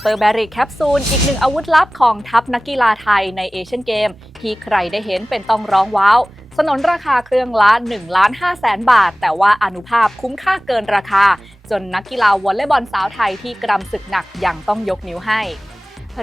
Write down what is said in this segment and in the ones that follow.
เปอร์แบริกแคปซูลอีกหนึ่งอาวุธลับของทัพนักกีฬาไทยในเอเชียนเกม ที่ใครได้เห็นเป็นต้องร้องว้าวสนนราคาเครื่องละ1ล้าน5แสนบาท แต่ว่าอนุภาพคุ้มค่าเกินราคา จนนักกีฬาวอลเลย์บอลสาวไทยที่กรำศึกหนักยังต้องยกนิ้วให้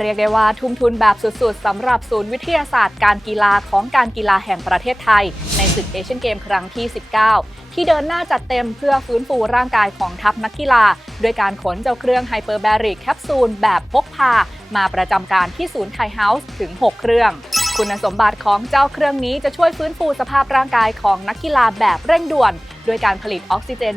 เรียกได้ว่าทุ่มทุนแบบสุดๆสำหรับศูนย์วิทยาศาสตร์การกีฬาของการกีฬาแห่งประเทศไทย ในศึกเอเชียนเกมครั้งที่ 19 ที่เดินหน้าจัดเต็มเพื่อฟื้นฟูร่างกายของทัพนักกีฬาด้วยการขนเจ้าเครื่องไฮเปอร์แบริกแคปซูลแบบพกพา มาประจำการที่ศูนย์ไทยเฮาส์ถึง 6 เครื่องคุณสมบัติของเจ้าเครื่องนี้จะช่วยฟื้นฟูสภาพร่างกายของนักกีฬาแบบเร่งด่วน ด้วยการผลิตออกซิเจน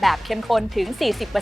แบบเข้มข้นถึง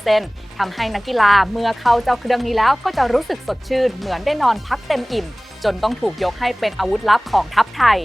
40%ทำให้นักกีฬาเมื่อเข้าเจ้าเครื่องนี้แล้วก็จะรู้สึกสดชื่น เหมือนได้นอนพักเต็มอิ่ม จนต้องถูกยกให้เป็นอาวุธลับของทัพไทย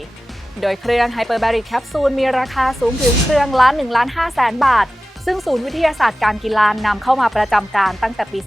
โดยเครื่องไฮเปอร์แบริกแคปซูลมีราคาสูงถึงเครื่องละ1ล้าน5แสนบาทซึ่งศูนย์วิทยาศาสตร์การกีฬานำเข้ามาประจำการตั้งแต่ปี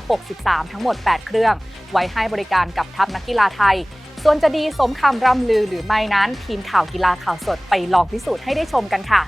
2563 ทั้งหมด 8 เครื่อง ไว้ให้บริการกับทัพนักกีฬาไทย ส่วนจะดีสมคำร่ำลือหรือไม่นั้น ทีมข่าวกีฬาข่าวสดไปลองพิสูจน์ให้ได้ชมกันค่ะ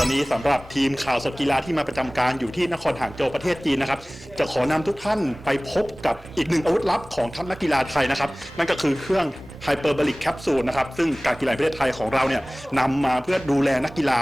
วันนี้สำหรับทีมข่าวสดกีฬาที่มาประจำการอยู่ที่นครหางโจวประเทศจีนนะครับ จะขอนำทุกท่านไปพบกับอีกหนึ่งอาวุธลับของทัพนักกีฬาไทยนะครับ นั่นก็คือเครื่องไฮเปอร์บริกแคปซูลนะครับ ซึ่งการกีฬาประเทศไทยของเราเนี่ยนำมาเพื่อดูแลนักกีฬา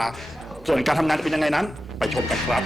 ส่วนการทำงานจะเป็นยังไงนั้น ไปชมกันครับ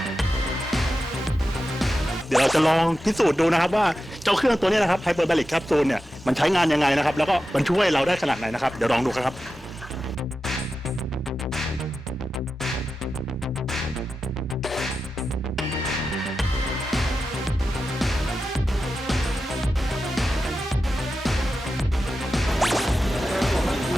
เดี๋ยวเราจะลองพิสูจน์ดูนะครับว่าเจ้าเครื่องตัวนี้นะครับไฮเปอร์บริกแคปซูลเนี่ยมันใช้งานยังไงนะครับ แล้วก็มันช่วยเราได้ขนาดไหนนะครับเดี๋ยวลองดูครับ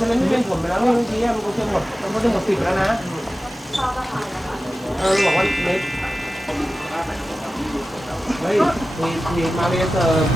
มันจะไม่เป็นผมไปแล้วเมื่อกี้มันก็จะหมดมันก็จะหมดสิบแล้วนะเออบอกว่าเล็กเฮ้ยมีมีมาเรียเซอร์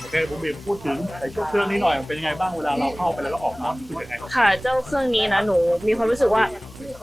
โอเคผมบีมพูดถึงไอ้เจ้าเครื่องนี้หน่อยมันเป็นยังไงบ้างเวลาเราเข้าไปแล้วก็ออกมารู้สึกยังไงค่ะเจ้าเครื่องนี้นะหนูมีความรู้สึกว่า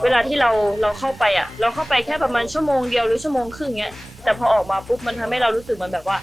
เวลาที่เราเราเข้าไปอะ เราเข้าไปแค่ประมาณชั่วโมงเดียวหรือชั่วโมงครึ่งเงี้ยแต่พอออกมาปุ๊บมันทำให้เรารู้สึกเหมือนแบบว่า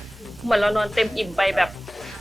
เหมือนเรานอนเต็มอิ่มไปแบบ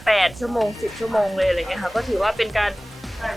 แปดชั่วโมงสิบชั่วโมงเลยอะไรเงี้ยค่ะก็ถือว่าเป็นการ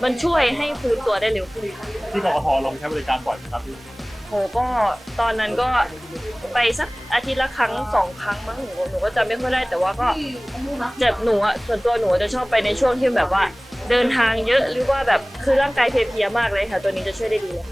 มันช่วยให้ฟื้นตัวได้เร็วขึ้นที่กกทลองใช้บริการบ่อยไหมครับพี่โหก็ตอนนั้นก็ไปสักอาทิตย์ละครั้งสองครั้งมั้งหนูหนูก็จำไม่ค่อยได้แต่ว่าก็เจ็บหนูอะส่วนตัวหนูจะชอบไปในช่วงที่แบบว่า เดินทางเยอะหรือว่าแบบคือร่างกายเพลียๆมากเลยค่ะ ตัวนี้จะช่วยได้ดีเลย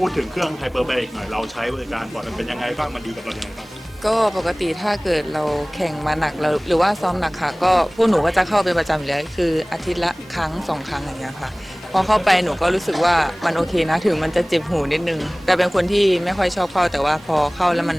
พูดถึงเครื่องไฮเปอร์เบรกหน่อยเราใช้บริการบ่อยมันเป็นยังไงบ้างมันดีกับเรายังไงบ้างก็ปกติถ้าเกิดเราแข่งมาหนักเราหรือว่าซ้อมหนักค่ะ ก็พวกหนูก็จะเข้าเป็นประจำอยู่แล้วคืออาทิตย์ละครั้งสองครั้งอย่างเงี้ยค่ะ พอเข้าไปหนูก็รู้สึกว่ามันโอเคนะถึงมันจะเจ็บหูนิดนึง แต่เป็นคนที่ไม่ค่อยชอบเข้าแต่ว่าพอเข้าแล้วมัน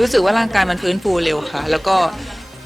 รู้สึกว่าร่างกายมันฟื้นฟูเร็วค่ะ แล้วก็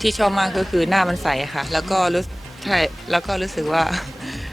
ที่ชอบมากก็คือหน้ามันใสค่ะ แล้วก็รู้ใช่แล้วก็รู้สึกว่า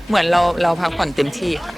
เหมือนเราเราพักผ่อนเต็มที่ค่ะ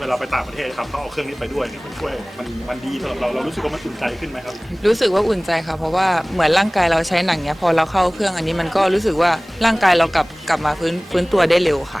เวลาไปต่างประเทศครับเขาเอาเครื่องนี้ไปด้วยเนี่ยมันช่วยมันมันดีสำหรับเราเรารู้สึกว่ามันอุ่นใจขึ้นไหมครับ รู้สึกว่าอุ่นใจค่ะ เพราะว่าเหมือนร่างกายเราใช้หนังเนี้ยพอเราเข้าเครื่องอันนี้มันก็รู้สึกว่าร่างกายเรากลับกลับมาฟื้นฟื้นตัวได้เร็วค่ะ